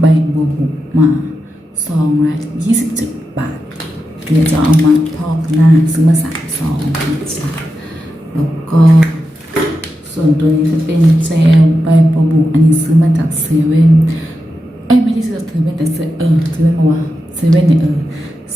ใบบัวบุกมาซองละ27บาท เดี๋ยวจะเอามาพอกหน้าซื้อมาสามซองนะจ๊ะแล้วก็ส่วนตัวนี้จะเป็นเจลใบบัวบุกอันนี้ซื้อมาจากเซเว่นเอ้ยไม่ได้ซื้อจากเซเว่นแต่เซเออซเว่นมาวะเซเว่นเนี่ยเออ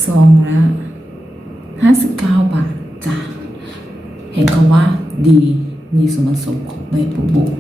ซองละ59บาทจ้ะเห็นเขาว่าดีมีส่วนผสมของใบบัวบุก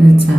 นะจ๊ะ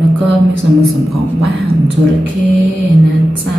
แล้วก็มีส่วนผสมของว่าหางจระเข้นะจ๊ะ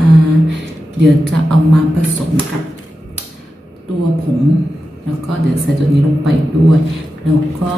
เดี๋ยวจะเอามาผสมกับตัวผง แล้วก็เดี๋ยวใส่ตัวนี้ลงไปด้วย แล้วก็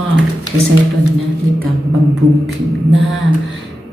จะใช้ตัวนี้นะในการบำรุงผิวหน้า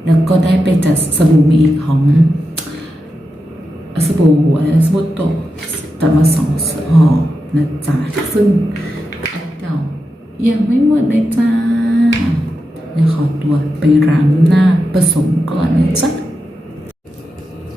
แล้วก็ได้ไปจัดสบู่มีอีกของสบู่อะไรนสบู่โตะแต่มาสองห่อนะจ๊ะซึ่งอันเก่ายังไม่หมดเลยจ้า เดี๋ยวขอตัวไปล้างหน้าผสมก่อนนะจ๊ะ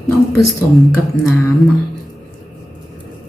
ต้องผสมกับน้ำอะ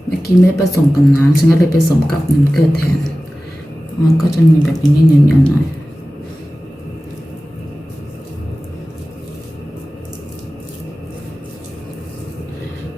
เมื่อกี้ไม่ได้ผสมกับน้ำฉันก็เลยผสมกับน้ำเกลือแทน มันก็จะมีแบบนี้เหนียวๆหน่อย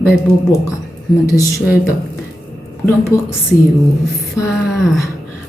ใบบัวบกอะมันจะช่วยแบบเรื่องพวกสิวฝ้า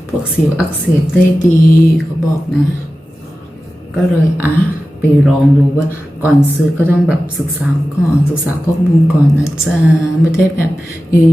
พวกสิวอักเสบได้ดีเขาบอกนะ ก็เลยอะไปลองดูว่าก่อนซื้อก็ต้องแบบศึกษาก่อนศึกษาข้อมูลก่อนนะจ๊ะไม่ได้แบบ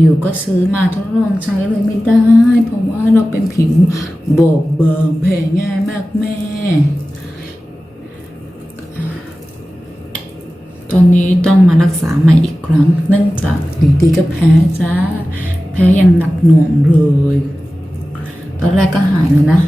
อยู่ๆก็ซื้อมาทดลองใช้เลยไม่ได้ เพราะว่าเราเป็นผิวบอบบางแพ้ง่ายมากแม่ ตอนนี้ต้องมารักษาใหม่อีกครั้ง เนื่องจากอยู่ดีก็แพ้จ้า แพ้อย่างหนักหน่วงเลย ตอนแรกก็หายแล้วนะ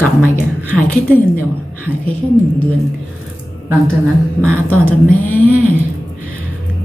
กลับมาอีกอะหายแค่เดือนเดียวอะหายแค่แค่หนึ่งเดือน หลังจากนั้นมาต่อจากแม่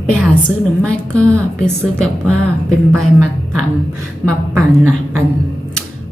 ไปหาซื้อหรือไม่ก็ไปซื้อแบบว่าเป็นใบมาทำมาปั่นนะปั่น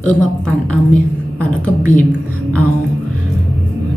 เออมาปั่นเอาเมปั่นแล้วก็บีบเอา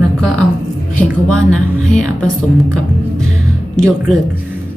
แล้วก็เอาเห็นเขาว่านะ ให้เอาผสมกับโยเกิร์ต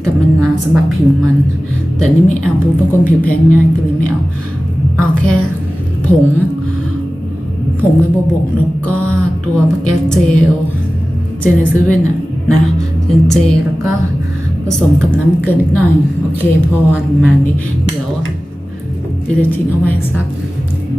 กับมะนาวสำหรับผิวมัน แต่นี่ไม่เอาเพราะเป็นคนผิวแพ้ง่ายก็เลยไม่เอา เอาแค่ผง ผมเป็นโบบกแล้วก็ตัวเมื่อกี้เจล เจลในเซเว่นอะนะเป็นเจลแล้วก็ผสมกับน้ำเกลือนิดหน่อย โอเคพอประมาณนี้ เดี๋ยวเดี๋ยวจะทิ้งเอาไว้สัก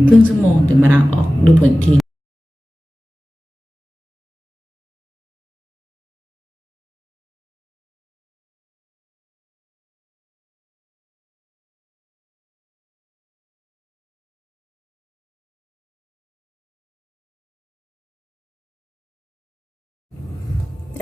ครึ่งชั่วโมงเดี๋ยวมาล้างออกดูผลที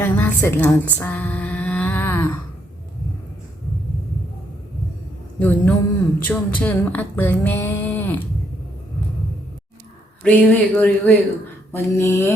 ล้างหน้าเสร็จแล้วจ้า ดูนุ่มชุ่มชื่นมากเลยแม่ รีวิวรีวิววันนี้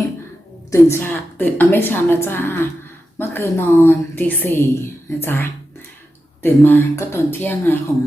ตื่นเช้าตื่นอะไม่เช้านะจ้า เมื่อคืนนอนตีสี่นะจ๊ะ ตื่นมาก็ตอนเที่ยงนะของ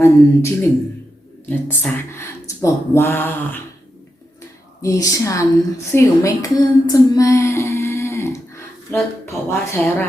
วันที่หนึ่งนะจ๊ะ จะบอกว่าดิฉันสิวไม่ขึ้นจ้ะแม่ แล้วเพราะว่าใช้อะไร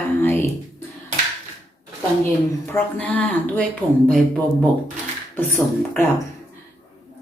ตอนเย็นพรอกหน้าด้วยผงใบบัวบก ผสมกับ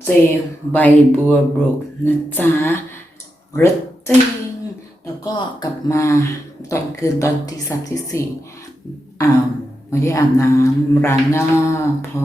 เจลใบบัวบกนะจ๊ะรสจริง แล้วก็กลับมาตอนคืนตอนที่สามที่สี่อ่าไม่ได้อาบน้ำล้างหน้าพอ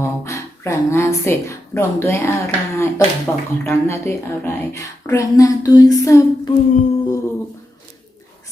ล้างหน้าเสร็จรองด้วยอะไรเออบอกก่อนล้างหน้าด้วยอะไรล้างหน้าด้วยสบู่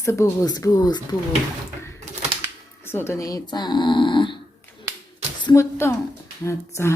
สบู่สบู่สบู่สูตรตัวนี้จ้าสมูทต้องนะจ๊ะ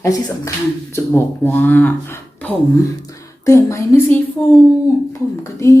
และที่สำคัญจะบอกว่า ผมตื่นไหมไม่ซีฟู ผมก็ดี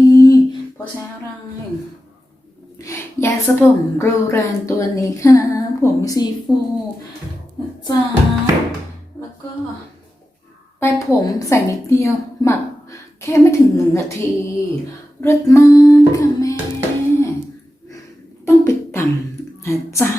เพราะใช้อะไรยาสระผมโรแรนตัวนี้ค่ะ ผมซีฟูนะจ๊ะแล้วก็ไปผมใส่นิดเดียวหมักแค่ไม่ถึงหนึ่งนาที รสมากค่ะแม่ ต้องไปต่ำนะจ๊ะ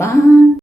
บ้า